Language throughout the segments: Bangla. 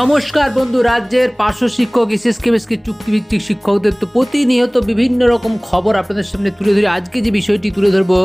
নমস্কার বন্ধু, রাজ্যের পার্শ্ব শিক্ষক এসএস কেমিস্কি চুক্তিভিত্তিক শিক্ষকদের তো প্রতিনিয়ত বিভিন্ন রকম খবর আপনাদের সামনে তুলে ধরে। আজকে যে বিষয়টি তুলে ধরবো,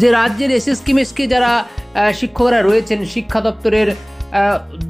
যে রাজ্যের এসএস কেমিস্কি যারা শিক্ষকরা রয়েছেন, শিক্ষা দপ্তরের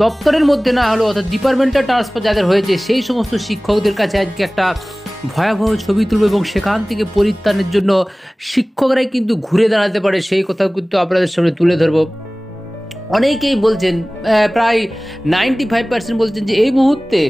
দপ্তরের মধ্যে না হলেও অর্থাৎ ডিপার্টমেন্টাল ট্রান্সফার যাদের হয়েছে, সেই সমস্ত শিক্ষকদের কাছে আজকে একটা ভয়াবহ ছবি তুলব এবং সেখান থেকে পরিত্রাণের জন্য শিক্ষকরাই কিন্তু ঘুরে দাঁড়াতে পারে, সেই কথা কিন্তু আপনাদের সামনে তুলে ধরবো। অনেকেই বলছেন প্রায় নাইনটি ফাইভ পার্সেন্ট বলছেন যে এই মুহূর্তে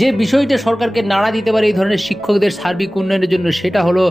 যে বিষয়টা সরকারকে নাড়া দিতে পারে এই ধরনের শিক্ষকদের সার্বিক উন্নয়নের জন্য, সেটা হলো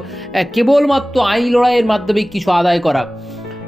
কেবলমাত্র আইন লড়াইয়ের মাধ্যমে কিছু আদায় করা।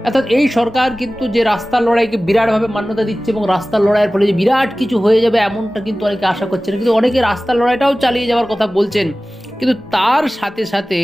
অর্থাৎ এই সরকার কিন্তু যে রাস্তার লড়াইকে বিরাটভাবে মান্যতা দিচ্ছে এবং রাস্তার লড়াইয়ের ফলে যে বিরাট কিছু হয়ে যাবে এমনটা কিন্তু অনেকে আশা করছেন কিন্তু অনেকে রাস্তার লড়াইটাও চালিয়ে যাওয়ার কথা বলছেন। কিন্তু তার সাথে সাথে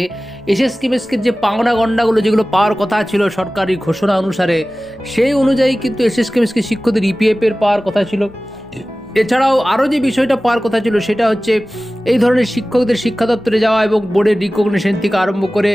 এসএস কেমেস্কের যে পাওনা গন্ডাগুলো যেগুলো পাওয়ার কথা ছিল সরকারি ঘোষণা অনুসারে, সেই অনুযায়ী কিন্তু এসএস কেমেস্কের শিক্ষকদের ইপিএফ এর পাওয়ার কথা ছিল। এছাড়াও আরও যে বিষয়টা পাওয়ার কথা ছিল, সেটা হচ্ছে এই ধরনের শিক্ষকদের শিক্ষা দপ্তরে যাওয়া এবং বোর্ডের রিকগনিশন থেকে আরম্ভ করে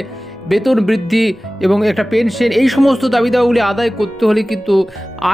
বেতন বৃদ্ধি এবং একটা পেনশন, এই সমস্ত দাবি দাওয়াগুলি আদায় করতে হলে কিন্তু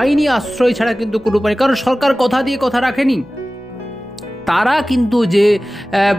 আইনি আশ্রয় ছাড়া কিন্তু কোনো উপায় কারণ সরকার কথা দিয়ে কথা রাখেনি। তারা কিন্তু যে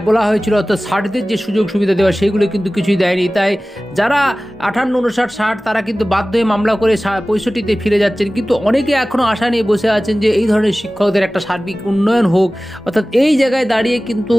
বলা হয়েছিল অর্থাৎ ষাটদের যে সুযোগ সুবিধা দেওয়া, সেগুলো কিন্তু কিছুই দেয়নি। তাই যারা আঠান্ন উনষাট ষাট, তারা কিন্তু বাধ্য হয়ে মামলা করে পঁয়ষট্টিতে ফিরে যাচ্ছেন। কিন্তু অনেকে এখনও আশা নিয়ে বসে আছেন যে, এই ধরনের শিক্ষকদের একটা সার্বিক উন্নয়ন হোক। অর্থাৎ এই জায়গায় দাঁড়িয়ে কিন্তু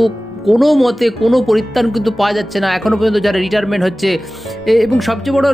কোনো মতে কোনো পরিত্রাণ কিন্তু পাওয়া যাচ্ছে না। এখনও পর্যন্ত যারা রিটায়ারমেন্ট হচ্ছে এবং সবচেয়ে বড়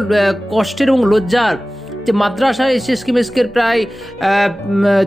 কষ্টের এবং লজ্জার যে মাদ্রাসায় এসএস কেমেস্কের প্রায়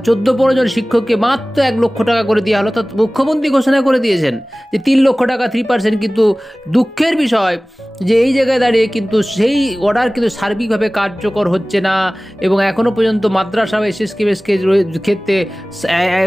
চোদ্দ পনেরো জন শিক্ষককে মাত্র এক লক্ষ টাকা করে দেওয়া হলো অর্থাৎ মুখ্যমন্ত্রী ঘোষণা করে দিয়েছেন যে তিন লক্ষ টাকা থ্রি পার্সেন্ট কিন্তু দুঃখের বিষয় যে এই জায়গায় দাঁড়িয়ে কিন্তু সেই অর্ডার কিন্তু সার্বিকভাবে কার্যকর হচ্ছে না এবং এখনও পর্যন্ত মাদ্রাসা বা এসএস কেমেসকে ক্ষেত্রে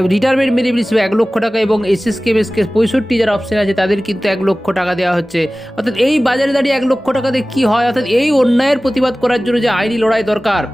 রিটায়ারমেন্ট মেরিট হিসেবে এক লক্ষ টাকা এবং এসএস কেমেসকে পঁয়ষট্টি যারা অপশন আছে তাদের কিন্তু এক লক্ষ টাকা দেওয়া হচ্ছে। অর্থাৎ এই বাজারে দাঁড়িয়ে এক লক্ষ টাকাতে কী হয়? অর্থাৎ এই অন্যায়ের প্রতিবাদ করার জন্য যে আইনি লড়াই দরকার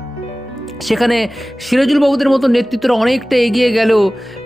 সেখানে সিরাজুল বাবুদের মতো নেতৃত্বরা অনেকটা এগিয়ে গেল।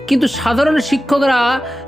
কিন্তু সাধারণ শিক্ষকরা,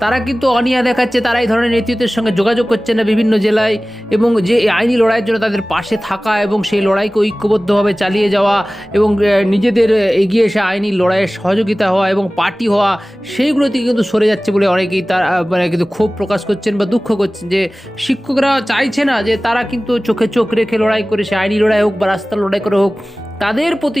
তারা কিন্তু অনিয়া দেখাচ্ছে, তারা এই ধরনের নেতৃত্বের সঙ্গে যোগাযোগ করছে না বিভিন্ন জেলায়। এবং যে আইনি লড়াইয়ের জন্য তাদের পাশে থাকা এবং সেই লড়াইকে ঐক্যবদ্ধভাবে চালিয়ে যাওয়া এবং নিজেদের এগিয়ে এসে আইনি লড়াইয়ের সহযোগিতা হওয়া এবং পার্টি হওয়া, সেইগুলো থেকে কিন্তু সরে যাচ্ছে বলে অনেকেই তারা মানে কিন্তু ক্ষোভ প্রকাশ করছেন বা দুঃখ করছেন যে শিক্ষকরা চাইছে না যে তারা কিন্তু চোখে চোখ রেখে লড়াই করে, সে আইনি লড়াই হোক বা রাস্তার লড়াই করে হোক তাদের প্রতি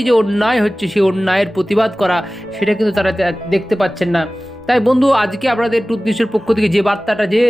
যে অন্যায় হচ্ছে, সেই অন্যায়ের প্রতিবাদ করা, সেটা কিন্তু তারা দেখতে পাচ্ছেন না। তাই বন্ধু, আজকে আপনাদের টুথনিউজের পক্ষ থেকে যে বার্তাটা যে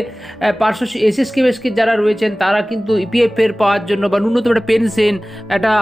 পার্শ্ব এসএস কেমেসকে যারা রয়েছেন, তারা কিন্তু ইপিএফ এর পাওয়ার জন্য বা ন্যূনতম একটা পেনশন একটা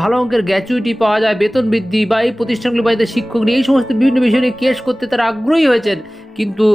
ভালো অঙ্কের গ্র্যাচুইটি পাওয়া যায়, বেতন বৃদ্ধি বা এই প্রতিষ্ঠানগুলো বাড়িতে শিক্ষক নিয়ে এই সমস্ত বিভিন্ন বিষয় নিয়ে কেস করতে তারা আগ্রহী হয়েছেন। কিন্তু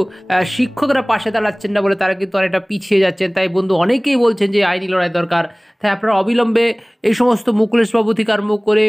শিক্ষকরা পাশে দাঁড়াচ্ছেন না বলে তারা কিন্তু অনেকটা পিছিয়ে যাচ্ছেন। তাই বন্ধু, অনেকেই বলছেন যে, আইনি লড়াই দরকার। তাই আপনারা অবিলম্বে এই সমস্ত মুকুলেশ বাবু থেকে আরম্ভ করে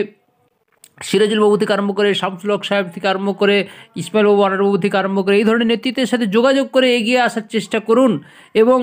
সিরাজুল বাবু থেকে আরম্ভ করে শামসুল হক সাহেব থেকে আরম্ভ করে ইসমাইল বাবু বাবু থেকে আরম্ভ করে এই ধরনের নেতৃত্বের সাথে যোগাযোগ করে এগিয়ে আসার চেষ্টা করুন এবং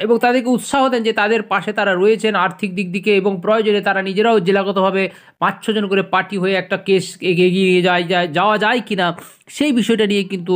এবং তাদেরকে উৎসাহ দেন যে তাদের পাশে তারা রয়েছেন আর্থিক দিক দিকে এবং প্রয়োজনে তারা নিজেরাও জেলাগতভাবে পাঁচ ছজন করে পার্টি হয়ে একটা কেস এগিয়ে যায়, যায়- যাওয়া যায় কি না সেই বিষয়টা নিয়ে কিন্তু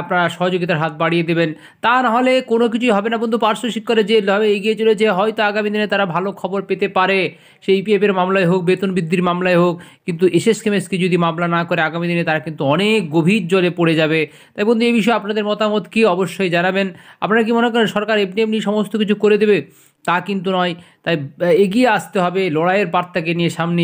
আপনারা সহযোগিতার হাত বাড়িয়ে দেবেন। তা না হলে কোনো কিছুই হবে না বন্ধু। পার্শ্ব শিক্ষকরা যেভাবে এগিয়ে চলেছে হয়তো আগামী দিনে তারা ভালো খবর পেতে পারে, সেই ইপিএফের মামলায় হোক, বেতন বৃদ্ধির মামলায় হোক, কিন্তু এসএস কেমেসকে যদি মামলা না করে আগামী দিনে তারা কিন্তু অনেক গভীর জলে পড়ে যাবে। তাই বন্ধু, এই বিষয়ে আপনাদের মতামত কি? অবশ্যই জানাবেন। আপনারা কি মনে করেন, সরকার এমনি এমনি সমস্ত কিছু করে দেবে? তা কিন্তু নয়। তাই এগিয়ে আসতে হবে। লড়াইয়ের বার্তাকে নিয়ে সামনে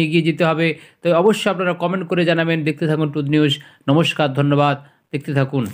এগিয়ে যেতে হবে। তাই অবশ্যই আপনারা কমেন্ট করে জানাবেন। দেখতে থাকুন টুথ নিউজ নমস্কার, ধন্যবাদ। দেখতে থাকুন।